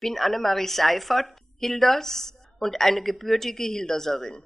bin Annemarie Seifert, Hilders und eine gebürtige Hilderserin.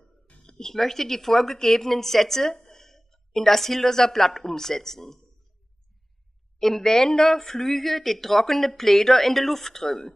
Ich möchte die vorgegebenen Sätze in das Hilderser Blatt umsetzen. Im Wender flüge die trockene Blätter in der Luft drum.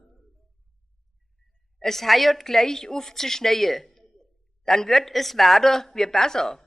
Es heiert gleich auf zu schneie, dann wird es weiter wie besser.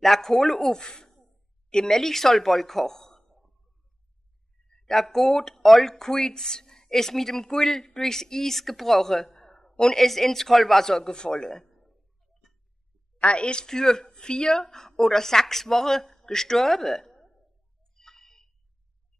La Kohle auf, die Milch soll bald koch. Da geht all Kuitz ist mit dem Gull durchs Eis gebrochen und ist ins Kohlwasser gefallen. Er ist für vier oder sechs Wochen gestorben.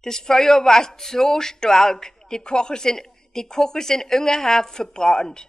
Das Feuer war so stark, die Koche sind, die Koche sind ungehabt verbrannt.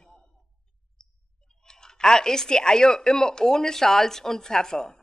Er isst die Eier immer ohne Salz und Pfeffer.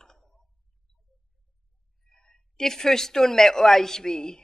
Die Füße tun mir euch weh.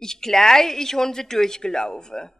Ich gleich, ich hun sie durchgelaufen.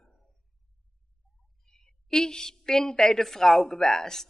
Ich bin bei der Frau gewesen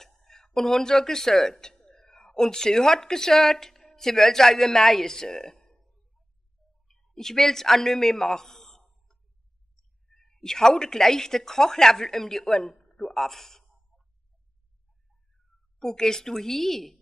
und hun so gesagt. Und sie hat gesagt, sie will sa ihr Meie so. Ich will's an nimmer machen. Ich hau dir gleich den Kochlöffel um die Ohren, du Aff. Wo gehst du hin?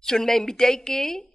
Soll mein mit dir gehen?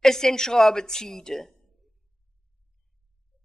Es sind Schraubezide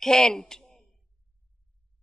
kennt.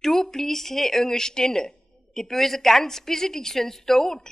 Du blies he unge Stinne, die böse Gans bisse dich sonst tot.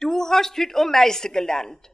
Du hast hüt um Meister gelernt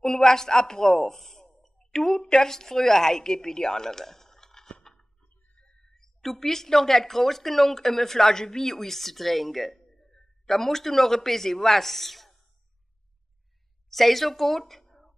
und warst abrauf. Du dürfst früher heige wie die andere. Du bist noch nicht groß genug, um eine Flasche Wein auszutrinken. Da musst du noch ein bisschen was. Sei so gut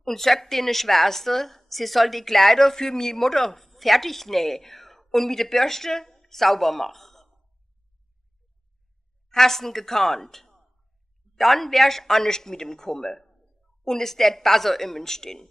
und sag deine Schwester, sie soll die Kleider für mi Mutter fertig nähe und mit der Bürste sauber mach. Hasten gekannt. Dann wär's anders mit dem Kumme und es tät besser immen stehen.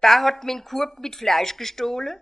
Da hat min Kurb mit Fleisch gestohlen.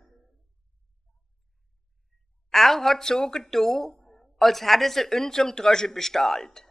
Er hat so gedo, als hätte sie uns zum Drösche bestahlt.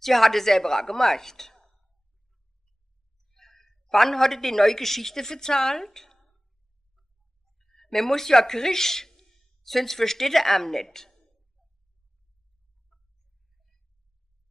Sie hatte selber auch gemacht. Wann hatte die neue Geschichte verzahlt? Man muss ja krisch, sonst versteht er am nicht.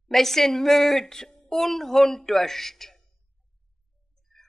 Wir sind müd und Hund Durst.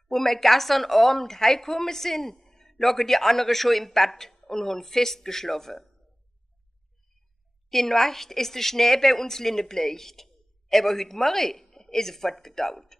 Wo wir gestern Abend heimgekommen sind, lagen die anderen schon im Bett und haben festgeschlafen. Die Nacht ist der Schnee bei uns linnebleicht, aber heute Morgen ist er fortgedauert.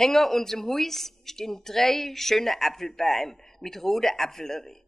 Hänger unserem Haus stehen drei schöne Apfelbäume mit roter Apfelerie.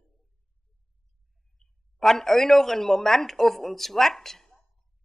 Wenn euch noch einen Moment auf uns wart,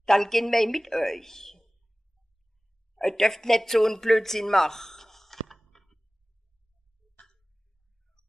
dann gehen wir mit euch. Ihr dürft nicht so einen Blödsinn machen.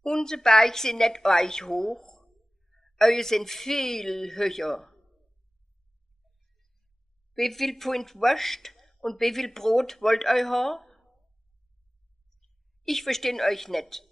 Unsere Berge sind nicht euch hoch, eure sind viel höher. Wie viel Pfund Wurst und wie viel Brot wollt ihr haben? Ich versteh euch nicht.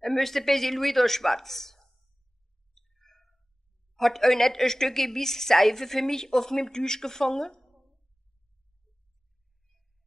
Er müsste bisschen wieder schwarz. Hat euch nicht ein Stück gewiss Seife für mich auf dem Tisch gefangen?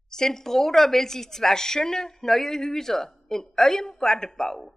Sind Bruder will sich zwei schöne neue Häuser in eurem Garten bauen.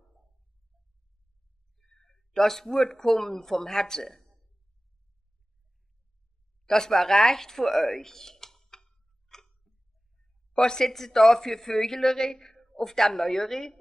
Das wird kommen vom Herzen. Das war recht für euch. Was setzt da für Vögelere auf der Neuere?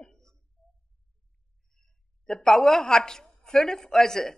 Der Bauer hat fünf Osse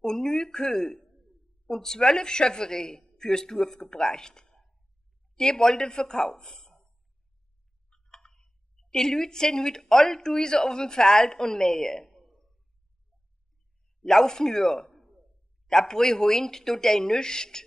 und nü Kühe und zwölf Schöffere fürs Dorf gebracht. Die wollte Verkauf. Die Lüt sind hüt all Duise auf dem Feld und mähe. Lauf nur, da brü hoint du dei nüscht.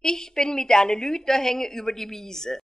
Ich bin mit deine Lüt hänge über die Wiese.